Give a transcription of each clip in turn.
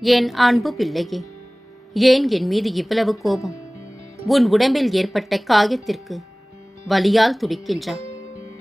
என் அன்பு பிள்ளையே ஏன் என் மீது இவ்வளவு கோபம்? உன் உடம்பில் ஏற்பட்ட காயத்திற்கு வலியால் துடிக்கின்றாய்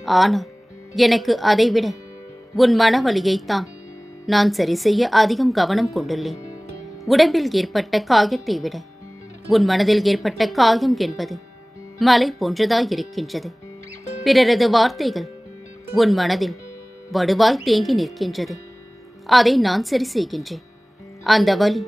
ஆனால் எனக்கு அதைவிட உன் மனவலியைத்தான் நான் சரி செய்ய அதிகம் கவனம் கொண்டுள்ளேன். உடம்பில் ஏற்பட்ட காயத்தை விட உன் மனதில் ஏற்பட்ட காயம் என்பது மலை போன்றதாய் இருக்கின்றது பிறரது வார்த்தைகள் உன் மனதில் வடுவாய் தேங்கி நிற்கின்றது. அதை நான் சரி செய்கின்றேன். அந்த வலி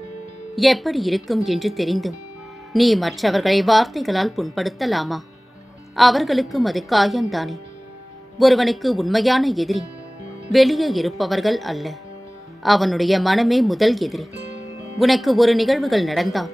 எப்படி இருக்கும் என்று தெரிந்தும் நீ மற்றவர்களை வார்த்தைகளால் புண்படுத்தலாமா? அவர்களுக்கும் அது காயம்தானே. ஒருவனுக்கு உண்மையான எதிரி வெளியே இருப்பவர்கள் அல்ல. அவனுடைய மனமே முதல் எதிரி. உனக்கு ஒரு நிகழ்வுகள் நடந்தால்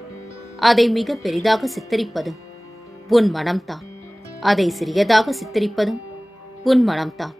அதை மிக பெரிதாக சித்தரிப்பதும் உன் மனம்தான். அதை சிறியதாக சித்தரிப்பதும் உன் மனம்தான்.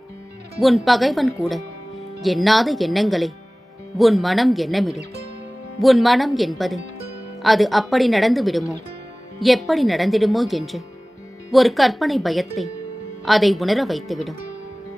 உன் பகைவன் கூட எண்ணாத எண்ணங்களை உன் மனம் எண்ணமிடும். உன் மனம் என்பது. அது அப்படி நடந்து விடுமோ? எப்படி நடந்திடுமோ என்று. ஒரு கற்பனை பயத்தை அதை உணர வைத்துவிடும்.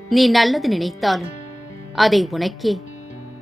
நீ நல்லது நினைத்தாலும் அதை உனக்கே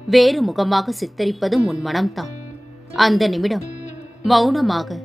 வேறு முகமாக சித்தரிப்பதும் உன் மனம்தான். அந்த நிமிடம் மௌனமாக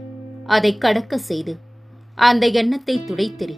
அதை கடக்க செய்து அந்த எண்ணத்தை துடைத்தெறி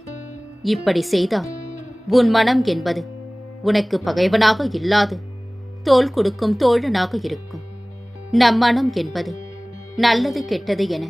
இப்படி செய்தால் உன் மனம் என்பது உனக்கு பகைவனாக இல்லாது தோள் கொடுக்கும் தோழனாக இருக்கும். நம் மனம் என்பது நல்லது கெட்டது என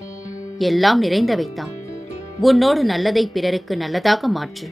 எல்லாம் நிறைந்தவைத்தான். உன்னோடு நல்லதை பிறருக்கு நல்லதாக மாற்று.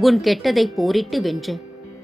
உன் கெட்டதை போரிட்டு வென்று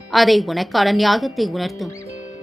அதை உனக்கான நியாயத்தை உணர்த்தும்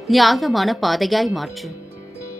நியாயமான பாதையாய் மாற்று.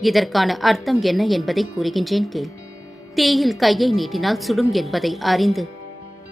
இதற்கான அர்த்தம் என்ன என்பதை கூறுகின்றேன் கேள். தீயில் கையை நீட்டினால் சுடும் என்பதை அறிந்து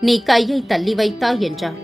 நீ கையை தள்ளி வைத்தாய் என்றால்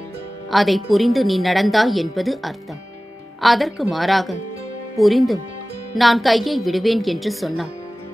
அதை புரிந்து நீ நடந்தாய் என்பது அர்த்தம். அதற்கு மாறாக புரிந்தும் நான் கையை விடுவேன் என்று சொன்னால்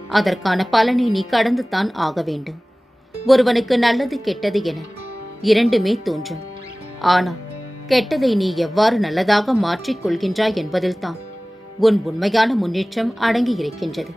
அதற்கான பலனை நீ கடந்துதான் ஆக வேண்டும். ஒருவனுக்கு நல்லது கெட்டது என இரண்டுமே தோன்றும். ஆனால் கெட்டதை நீ எவ்வாறு நல்லதாக மாற்றிக் கொள்கின்றாய் என்பதில்தான் உன் உண்மையான முன்னேற்றம் அடங்கி இருக்கின்றது.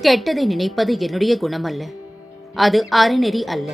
கெட்டதை நினைப்பது என்னுடைய குணமல்ல. அது அறநெறி அல்ல.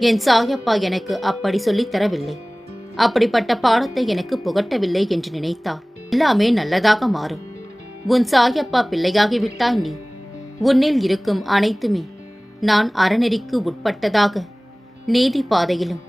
என் சாயப்பா எனக்கு அப்படி சொல்லித் தரவில்லை. அப்படிப்பட்ட பாடத்தை எனக்கு புகட்டவில்லை என்று நினைத்தால் எல்லாமே நல்லதாக மாறும். உன் சாயப்பா பிள்ளையாகிவிட்டாய் நீ. உன்னில் இருக்கும் அனைத்துமே நான் அறநெறிக்கு உட்பட்டதாக நீதி பாதையிலும்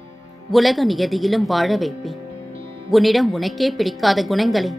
உலக நியதியிலும் வாழ வைப்பேன். உன்னிடம் உனக்கே பிடிக்காத குணங்களை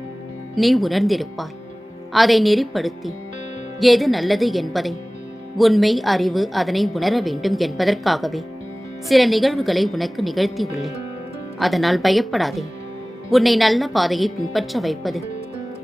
நீ உணர்ந்திருப்பாய். அதை நெறிப்படுத்தி எது நல்லது என்பதை உண்மை அறிவு அதனை உணர வேண்டும் என்பதற்காகவே சில நிகழ்வுகளை உனக்கு நிகழ்த்தியுள்ளேன். அதனால் பயப்படாதே. உன்னை நல்ல பாதையை பின்பற்ற வைப்பது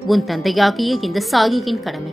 உன் தந்தையாகிய இந்த சாகியின் கடமை.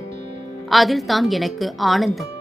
அதில் தான் எனக்கு ஆனந்தம்.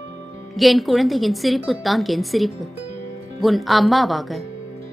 என் குழந்தையின் சிரிப்புத்தான் என் சிரிப்பு. உன் அம்மாவாக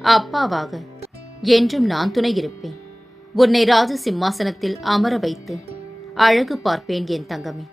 அப்பாவாக என்றும் நான் துணை இருப்பேன். உன்னை ராஜ சிம்மாசனத்தில் அமர வைத்து அழகு பார்ப்பேன் என் தங்கமே.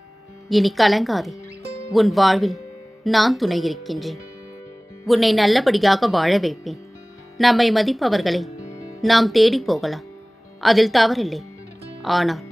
இனி கலங்காதே. உன் வாழ்வில் நான் துணை இருக்கின்றேன். உன்னை நல்லபடியாக வாழ வைப்பேன். நம்மை மதிப்பவர்களை நாம் தேடி போகலாம். அதில் தவறில்லை. ஆனால்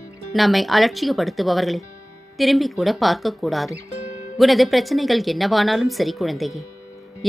நம்மை அலட்சியப்படுத்துபவர்களை திரும்பி கூட பார்க்கக்கூடாது. உனது பிரச்சனைகள் என்னவானாலும் சரி குழந்தையே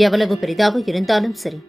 எவ்வளவு பெரிதாக இருந்தாலும் சரி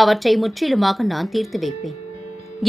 அவற்றை முற்றிலுமாக நான் தீர்த்து வைப்பேன்.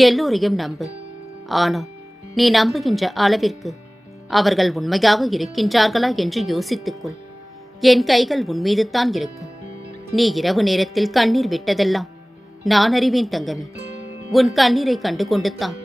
எல்லோரையும் நம்பு. ஆனால் நீ நம்புகின்ற அளவிற்கு அவர்கள் உண்மையாக இருக்கின்றார்களா என்று யோசித்துக்கொள். என் கைகள் உன்மீதுதான் இருக்கும். நீ இரவு நேரத்தில் கண்ணீர் விட்டதெல்லாம் நான் அறிவேன் தங்கமே. உன் கண்ணீரை கண்டு கொண்டுத்தான்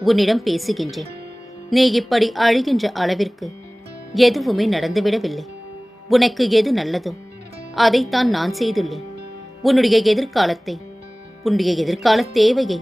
உன்னிடம் பேசுகின்றேன். நீ இப்படி அழுகின்ற அளவிற்கு எதுவுமே நடந்துவிடவில்லை. உனக்கு எது நல்லதோ அதைத்தான் நான் செய்துள்ளேன். உன்னுடைய எதிர்காலத்தை உன்னுடைய எதிர்கால தேவையை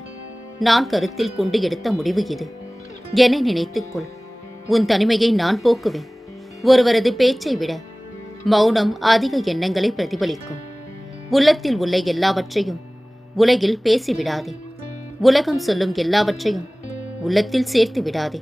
நான் கருத்தில் கொண்டு எடுத்த முடிவு இது. என்னை நினைத்துக்கொள். உன் தனிமையை நான் போக்குவேன். ஒருவரது பேச்சை விட மௌனம் அதிக எண்ணங்களை பிரதிபலிக்கும். உள்ளத்தில் உள்ள எல்லாவற்றையும் உலகில் பேசிவிடாதே. உலகம் சொல்லும் எல்லாவற்றையும் உள்ளத்தில் சேர்த்து விடாதே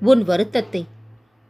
உன் வருத்தத்தை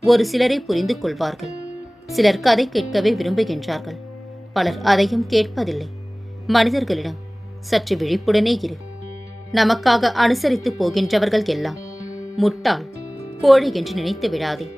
ஒரு சிலரை புரிந்து கொள்வார்கள். சிலர் கதை கேட்கவே விரும்புகின்றார்கள். பலர் அதையும் கேட்பதில்லை. மனிதர்களிடம் சற்று விழிப்புடனே இரு. நமக்காக அனுசரித்து போகின்றவர்கள் எல்லாம் முட்டாள் கோழி என்று நினைத்து விடாதே.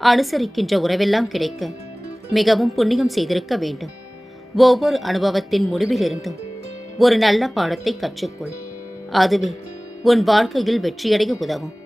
அனுசரிக்கின்ற உறவெல்லாம் கிடைக்க மிகவும் புண்ணியம் செய்திருக்க வேண்டும். ஒவ்வொரு அனுபவத்தின் முடிவிலிருந்தும் ஒரு நல்ல பாடத்தை கற்றுக்கொள். அதுவே உன் வாழ்க்கையில் வெற்றியடைய உதவும்.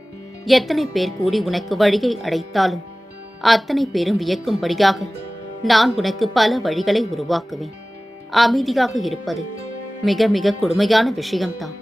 எத்தனை பேர் கூடி உனக்கு வழியை அடைத்தாலும்? அத்தனை பேரும் வியக்கும்படியாக நான் உனக்கு பல வழிகளை உருவாக்குவேன். அமைதியாக இருப்பது மிக மிக கொடுமையான விஷயம்தான்.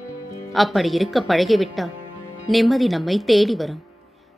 அப்படி இருக்க பழகிவிட்டால் நிம்மதி நம்மை தேடி வரும்.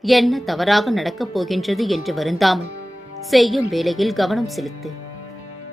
என்ன தவறாக நடக்கப் போகின்றது என்று வருந்தாமல் செய்யும் வேலையில் கவனம் செலுத்து.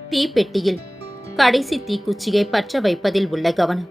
தீப்பெட்டியில் கடைசி தீக்குச்சியை பற்ற வைப்பதில் உள்ள கவனம்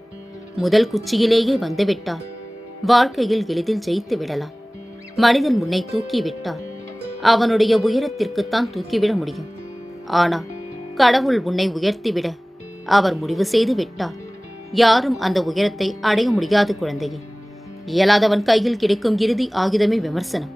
முதல் குச்சியிலேயே வந்துவிட்டால் வாழ்க்கையில் எளிதில் ஜெயித்து விடலாம். மனிதன் முன்னை தூக்கிவிட்டால் அவனுடைய உயரத்திற்குத்தான் தூக்கிவிட முடியும். ஆனால் கடவுள் உன்னை உயர்த்திவிட அவர் முடிவு செய்து விட்டார். யாரும் அந்த உயரத்தை அடைய முடியாது குழந்தையே. இயலாதவன் கையில் கிடைக்கும் இறுதி ஆயுதமே விமர்சனம்.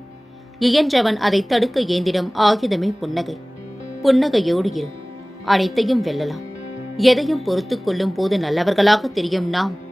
இயன்றவன் அதை தடுக்க ஏந்திடும் ஆயுதமே புன்னகை. புன்னகையோடு இரு. அனைத்தையும் வெல்லலாம். எதையும் பொறுத்துக் கொள்ளும் போது நல்லவர்களாக தெரியும் நாம்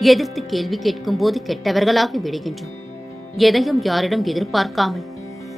எதிர்த்து கேள்வி கேட்கும் போது கெட்டவர்களாகி விடுகின்றோம். எதையும் யாரிடம் எதிர்பார்க்காமல்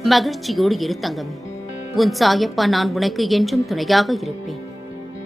மகிழ்ச்சியோடு இரு தங்கமே. உன் சாயப்பா நான் உனக்கு என்றும் துணையாக இருப்பேன்.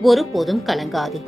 ஒருபோதும் கலங்காதே.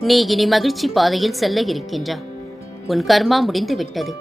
நீ இனி மகிழ்ச்சி பாதையில் செல்ல இருக்கின்றா. உன் கர்மா முடிந்து விட்டது.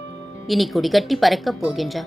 இனி குடிகட்டி பறக்கப் போகின்றா.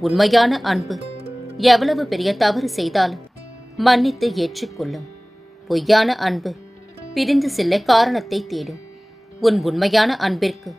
உண்மையான அன்பு. எவ்வளவு பெரிய தவறு செய்தாலும் மன்னித்து ஏற்றுக்கொள்ளும். பொய்யான அன்பு பிரிந்து செல்ல காரணத்தை தேடும். உன் உண்மையான அன்பிற்கு.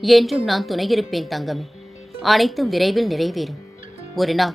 என்றும் நான் துணையிருப்பேன் தங்கமே. அனைத்தும் விரைவில் நிறைவேறும். ஒரு நாள்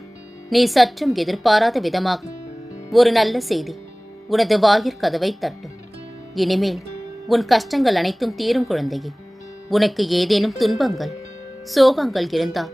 நீ சற்றும் எதிர்பாராத விதமாக ஒரு நல்ல செய்தி உனது வாயிற் கதவை தட்டும் இனிமேல் உன் கஷ்டங்கள் அனைத்தும் தீரும் குழந்தையே. உனக்கு ஏதேனும் துன்பங்கள் சோகங்கள் இருந்தால்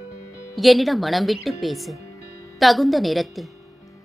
என்னிடம் மனம் விட்டு பேசு. தகுந்த நேரத்தில்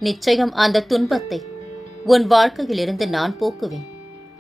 நிச்சயம் அந்த துன்பத்தை உன் வாழ்க்கையிலிருந்து நான் போக்குவேன்.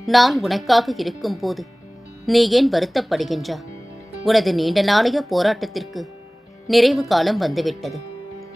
நான் உனக்காக இருக்கும்போது நீ ஏன் வருத்தப்படுகின்றா? உனது நீண்ட நாளைய போராட்டத்திற்கு நிறைவு காலம் வந்துவிட்டது.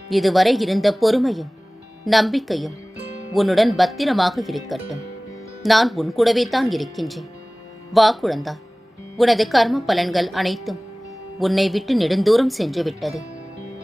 இதுவரை இருந்த பொறுமையும் நம்பிக்கையும் உன்னுடன் பத்திரமாக இருக்கட்டும். நான் உன் கூடவே தான் இருக்கின்றேன். வா குழந்தா உனது கர்ம பலன்கள் அனைத்தும் உன்னை விட்டு நெடுந்தூரம் சென்று விட்டது.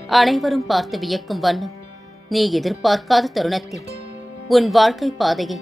அனைவரும் பார்த்து வியக்கும் வண்ணம் நீ எதிர்பார்க்காத தருணத்தில் உன் வாழ்க்கை பாதையை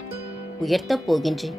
உயர்த்தப் போகின்றேன்.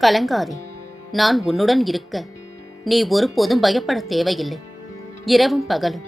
கலங்காதே. நான் உன்னுடன் இருக்க. நீ ஒருபோதும் பயப்பட தேவையில்லை. இரவும் பகலும்.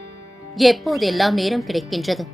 எப்போதெல்லாம் நேரம் கிடைக்கின்றது?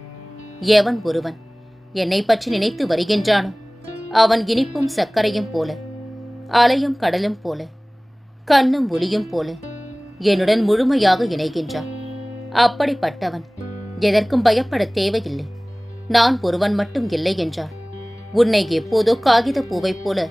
எவன் ஒருவன்? என்னை பற்றி நினைத்து வருகின்றானோ? அவன் இனிப்பும் சர்க்கரையும் போல. அலையும் கடலும் போல. கண்ணும் ஒளியும் போல. என்னுடன் முழுமையாக இணைகின்றான். அப்படிப்பட்டவன். எதற்கும் பயப்பட தேவையில்லை. நான் ஒருவன் மட்டும் இல்லை என்றார் உன்னை எப்போதோ காகித பூவைப் போல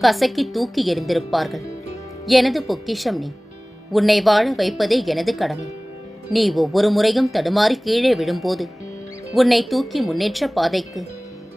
கசக்கி தூக்கி எறிந்திருப்பார்கள். எனது பொக்கிஷம் நீ. உன்னை வாழ வைப்பதே எனது கடமை. நீ ஒவ்வொரு முறையும் தடுமாறி கீழே விழும்போது உன்னை தூக்கி முன்னேற்ற பாதைக்கு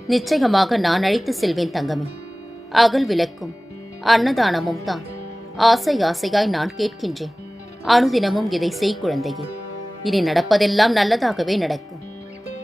நிச்சயமாக நான் அழைத்து செல்வேன் தங்கமே. அகல் விளக்கும். அன்னதானமும் தான். ஆசை ஆசையாய் நான் கேட்கின்றேன். அனுதினமும் இதை செய் குழந்தையே. இனி நடப்பதெல்லாம் நல்லதாகவே நடக்கும்.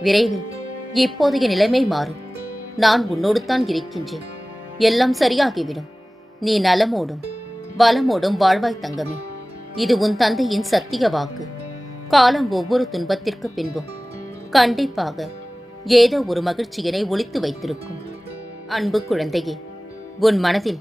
விரைவில் இப்போதைய நிலைமை மாறும் நான் உன்னோடு தான் இருக்கின்றேன். எல்லாம் சரியாகிவிடும். நீ நலமோடும் பலமோடும் வாழ்வாய் தங்கமே. இது உன் தந்தையின் சத்திய வாக்கு. காலம் ஒவ்வொரு துன்பத்திற்கு பின்பும். கண்டிப்பாக ஏதோ ஒரு மகிழ்ச்சியினை ஒழித்து வைத்திருக்கும். அன்பு குழந்தையே உன் மனதில்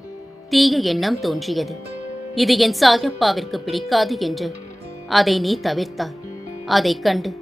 தீய எண்ணம் தோன்றியது. இது என் சாயப்பாவிற்கு பிடிக்காது என்று அதை நீ தவிர்த்தாய். அதைக் கண்டு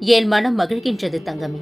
என் மனம் மகிழ்கின்றது தங்கமே.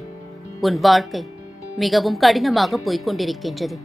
உன் வாழ்க்கை மிகவும் கடினமாக போய்க் கொண்டிருக்கின்றது.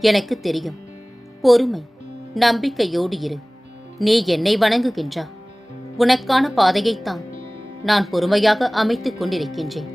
எனக்கு தெரியும். பொறுமை நம்பிக்கையோடு இரு. நீ என்னை வணங்குகின்றா? உனக்கான பாதையைத்தான் நான் பொறுமையாக அமைத்துக் கொண்டிருக்கின்றேன்.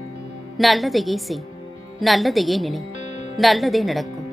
நல்லதையே செய் நல்லதையே நினை நல்லதே நடக்கும்.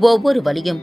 ஒவ்வொரு வழியும்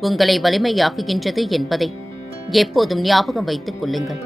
உங்களை வலிமையாக்குகின்றது என்பதை எப்போதும் ஞாபகம் வைத்துக் கொள்ளுங்கள்.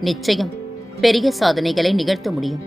நிச்சயம் பெரிய சாதனைகளை நிகழ்த்த முடியும்.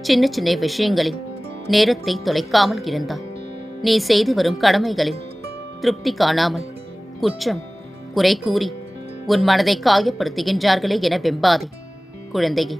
சின்ன சின்ன விஷயங்களில் நேரத்தை தொலைக்காமல் இருந்தால் நீ செய்து வரும் கடமைகளில் திருப்தி காணாமல். குற்றம் குறை கூறி உன் மனதை காயப்படுத்துகின்றார்களே என வெம்பாதே. குழந்தையே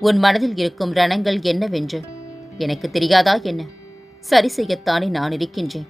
உன் மனதில் இருக்கும் ரணங்கள் என்னவென்று? எனக்கு தெரியாதா என்ன? சரி செய்யத்தானே நான் இருக்கின்றேன்.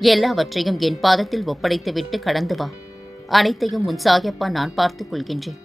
எல்லாவற்றையும் என் பாதத்தில் ஒப்படைத்துவிட்டு கடந்து வா. அனைத்தையும் உன் சாயப்பா நான் பார்த்துக் கொள்கின்றேன்.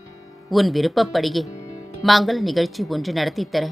உன் விருப்பப்படியே மங்கள நிகழ்ச்சி ஒன்று நடத்தித் தர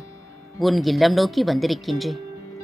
உன் இல்லம் நோக்கி வந்திருக்கின்றேன்.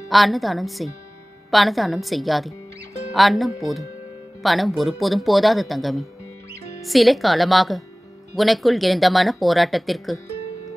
அன்னதானம் செய் பணதானம் செய்யாதே. அன்னம் போதும். பணம் ஒருபோதும் போதாது தங்கமே. சில காலமாக உனக்குள் இருந்த மன போராட்டத்திற்கு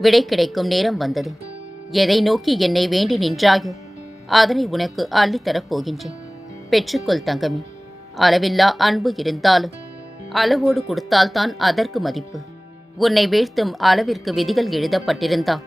விடை கிடைக்கும் நேரம் வந்தது. எதை நோக்கி என்னை வேண்டி நின்றாயோ அதனை உனக்கு அள்ளித்தரப் போகின்றேன். பெற்றுக்கொள் தங்கமே. அளவில்லா அன்பு இருந்தாலும் அளவோடு கொடுத்தால்தான் அதற்கு மதிப்பு. உன்னை வீழ்த்தும் அளவிற்கு விதிகள் எழுதப்பட்டிருந்தா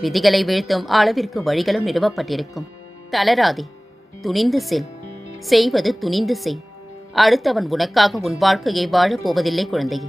விதிகளை வீழ்த்தும் அளவிற்கு வழிகளும் நிறுவப்பட்டிருக்கும். தளராதே துணிந்து செல். செய்வது துணிந்து செய். அடுத்தவன் உனக்காக உன் வாழ்க்கையை வாழப் போவதில்லை குழந்தையே.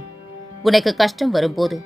உனக்கு கஷ்டம் வரும்போது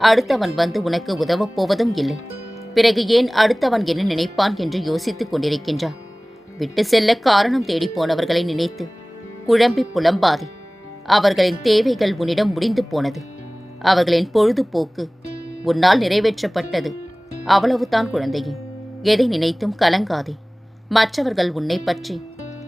அடுத்தவன் வந்து உனக்கு உதவப் போவதும் இல்லை. பிறகு ஏன் அடுத்தவன் என்ன நினைப்பான் என்று யோசித்துக் கொண்டிருக்கின்றான். விட்டு செல்ல காரணம் தேடிப்போனவர்களை நினைத்து குழம்பி புலம்பாதே. அவர்களின் தேவைகள் உன்னிடம் முடிந்து போனது. அவர்களின் பொழுதுபோக்கு உன்னால் நிறைவேற்றப்பட்டது. அவ்வளவுதான் குழந்தையே. எதை நினைத்தும் கலங்காதே. மற்றவர்கள் உன்னை பற்றி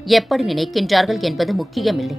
எப்படி நினைக்கின்றார்கள் என்பது முக்கியமில்லை.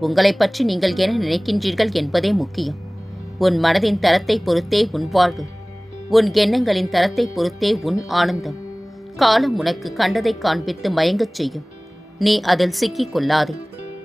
உங்களைப் பற்றி நீங்கள் என்ன நினைக்கின்றீர்கள் என்பதே முக்கியம். உன் மனதின் தரத்தை பொறுத்தே உன் வாழ்வு. உன் எண்ணங்களின் தரத்தை பொறுத்தே உன் ஆனந்தம். காலம் உனக்கு கண்டதை காண்பித்து மயங்கச் செய்யும். நீ அதில் சிக்கிக் கொள்ளாதே.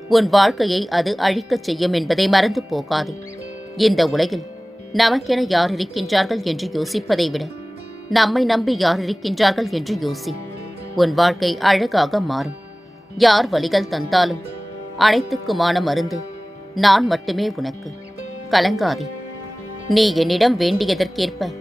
உன் வாழ்க்கையை அது அழிக்கச் செய்யும் என்பதை மறந்து போகாதே. இந்த உலகில் நமக்கென யார் இருக்கின்றார்கள் என்று யோசிப்பதை விட நம்மை நம்பி யார் இருக்கின்றார்கள் என்று யோசி. உன் வாழ்க்கை அழகாக மாறும். யார் வழிகள் தந்தாலும்? அனைத்துக்குமான மருந்து நான் மட்டுமே உனக்கு. கலங்காதே. நீ என்னிடம் வேண்டியதற்கேற்ப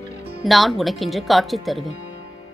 நான் உனக்கென்று காட்சி தருவேன்.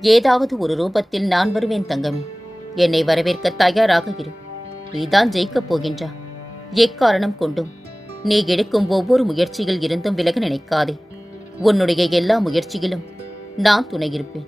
ஏதாவது ஒரு ரூபத்தில் நான் வருவேன் தங்கமே. என்னை வரவேற்க தயாராக இரு. நீதான் ஜெயிக்கப் போகின்றா. எக்காரணம் கொண்டும் நீ எடுக்கும் ஒவ்வொரு முயற்சியில் இருந்தும் விலக நினைக்காதே. உன்னுடைய எல்லா முயற்சியிலும் நான் துணையிருப்பேன்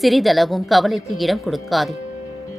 சிறிதளவும் கவலைக்கு இடம் கொடுக்காதே.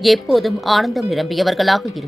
எப்போதும் ஆனந்தம் நிரம்பியவர்களாக இரு.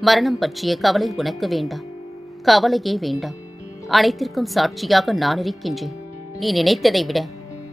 மரணம் பற்றிய கவலை உனக்கு வேண்டாம். கவலையே வேண்டாம். அனைத்திற்கும் சாட்சியாக நான் இருக்கின்றேன். நீ நினைத்ததை விட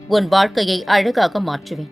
உன் வாழ்க்கையை அழகாக மாற்றுவேன்.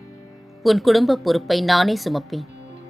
உன் குடும்ப பொறுப்பை நானே சுமப்பேன்.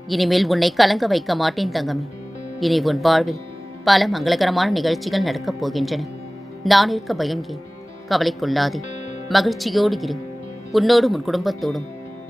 இனிமேல் உன்னை கலங்க வைக்க மாட்டேன் தங்கமே. இனி உன் வாழ்வில் பல மங்களகரமான நிகழ்ச்சிகள் நடக்கப் போகின்றன. நான் இருக்க பயம் ஏன்? கவலை கொள்ளாதே மகிழ்ச்சியோடு இரு. உன்னோடும் உன் குடும்பத்தோடும்.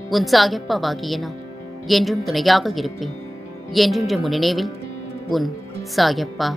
உன் சாயப்பாவாகிய நான். என்றும் துணையாக இருப்பேன். என்றென்றும் நினைவில் உன் சாயப்பா.